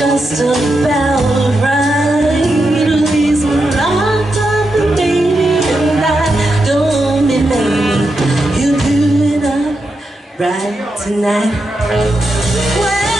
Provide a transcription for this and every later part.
just about right. At least when I'm done baby, and I don't mean maybe You do it up right tonight. Well,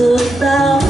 about